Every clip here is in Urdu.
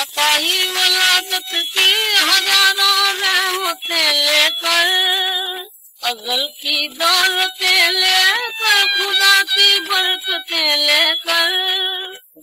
ہی ولادت کی ہزاروں رحمتیں لے کر ازل کی دولتیں لے کر خدا کی برکتیں لے کر۔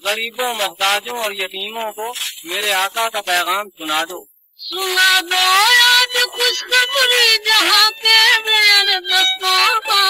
غریبوں محتاجوں اور یتیموں کو میرے آقا کا پیغام سنا دو۔ سنا دو آج خوشخبری جہاں کے میرے دستوں کا۔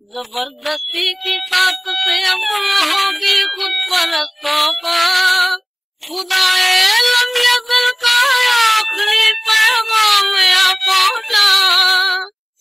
زبردستی کی طاقت سے اب ہوگی خود پرستوں کا۔ خدا علم یزل کا آخری پیغام آ پہنچا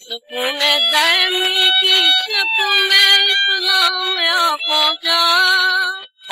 سکون دائمی کی شکل میں اسلام آ پہنچا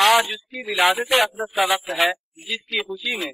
آج اس کی ولادت اقدس کا وقت ہے جس کی خوشی میں۔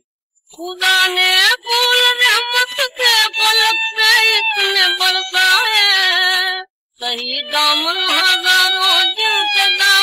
خدا نے پھول رحمت کے پلک سے اتنے برسائے صحیح دامن ہزاروں جن کے دامن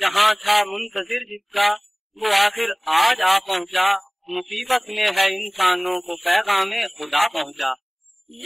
جہاں تھا منتظر جس کا، وہ آخر آج آ پہنچا۔ مصیبت میں ہے انسانوں کو پیغام خدا پہنچا۔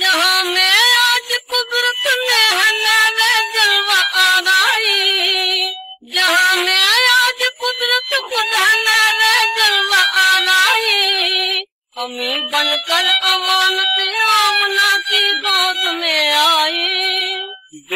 جہاں میں آج قدرت نے ہمارے جلوہ آرائی۔ جہاں میں آج قدرت خود ہمارے جلوہ آرائی۔ امی بن کر امانت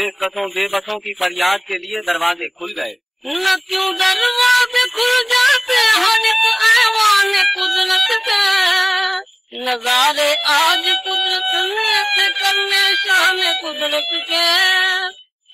بے قصوں بے بسوں کی فریاد کے لیے دروازے کھل گئے۔ نہ کیوں دروازے کھل جاتے، ہر ایک ایوان قدرت کے نظارے آج قدرت نے سے کرنے شان قدرت کے۔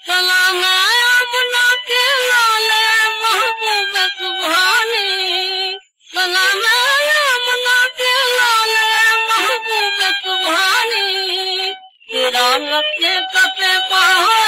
سلام آمنا کے لالے محبوب سبحانی۔ سلام آمنا کے لالے محبوب سبحانی۔ ایران رکھے کپے پاہو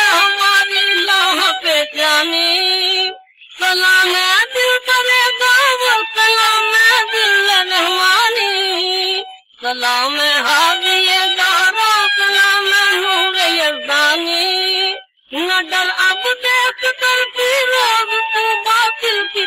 سلام دل کرے گا سلام دل رحمانی سلام حاضی ہاں دارا سلام نور یزدانی نہ ڈر اب دیکھ کر بھی تو باطل کی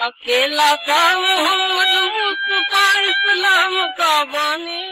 اکیلا تھا محمد مصطفیٰ اسلام کا بانی۔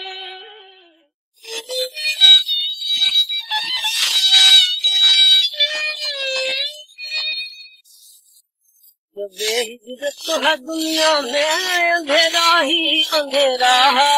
جو بے ہجرت ہے دنیا میں اندھیرا ہی اندھیرا ہے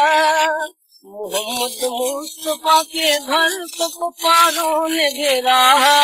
محمد مصطفیٰ کے گھر کو پاروں نے گھیرا ہے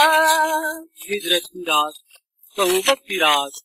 ہجرت کی رات صحبت کی رات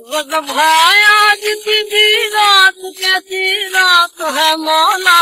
غضب ہے آج کی بھی رات کیسی رات ہے مولا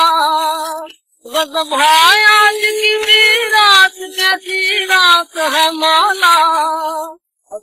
غضب ہے آج کی بھی رات کیسی رات ہے مولا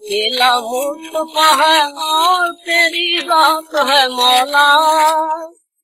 اکیلا مصطفیٰ ہے اور تیری رات ہے مولا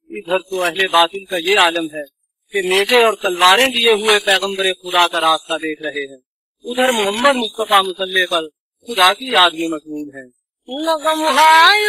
ادھر تو اہل باطل کا یہ عالم ہے کہ نیزے اور تلواریں لیے ہوئے پیغمبر خدا کا راستہ دیکھ رہے ہیں۔ ادھر محمد مصطفیٰ مسلح پر خدا کی یاد میں مضمون ہے۔ نغم ہے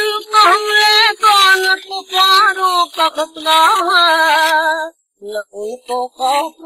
نہ ان کو خوف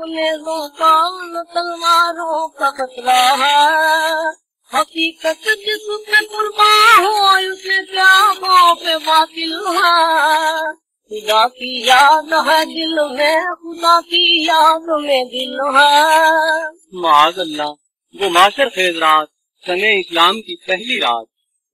تلواروں کا خطرہ ہے۔ حقیقت جس پہ قربان ہو اسے کیا خوف باطل ہے۔ خدا کی یاد ہے دل میں خدا کی یاد میں دل ہے۔ معاذ اللہ وہ معاشر خیز رات سنے اسلام کی پہلی رات۔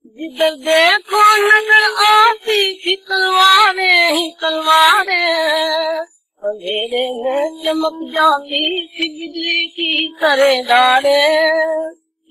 جدھر دیکھو نظر آتی تھی تلواریں ہی تلواریں اندھیرے میں چمک جاتی تھی بجلی کی طرح دارے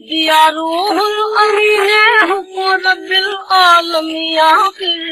دیا روح الامین نے حکم رب العالمین آخر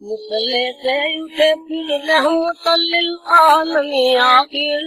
مسلح سے اٹھے پھر رحمت للعالمین آخر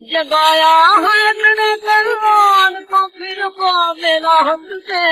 جگایا ہے بڑے دربار کو پھر خواب راحت سے۔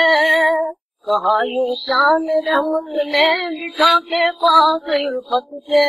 کہا یوں شان رحمت نے بٹھا کے پاس الفت سے۔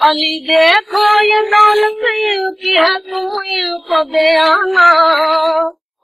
علی دیکھو یہ دولت ان کی ہے تم ان کو دے آنا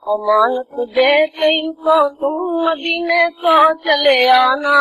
امانت دے کے ان کو تم مدینے کو چلے آنا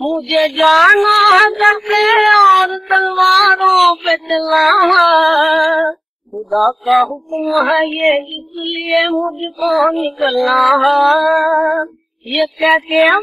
مجھے جانا ہے ڈرتے اور تلواروں پہ چلا ہے خدا کا حکم ہے یہ اس لیے مجھ کو نکلنا ہے یہ کہہ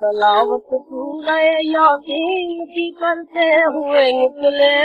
سلاوت سورہ یاسین کی کرتے ہوئے نکلے۔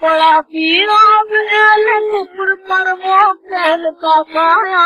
پڑا پیراب اہل کفر پر وہ پہل کا سایہ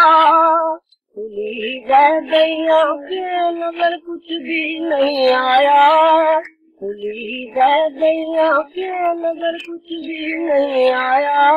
کھلی گئے گئیاں کے نظر کچھ بھی نہیں آیا۔ کھلی گئے گئیاں کے نظر کچھ بھی نہیں آیا۔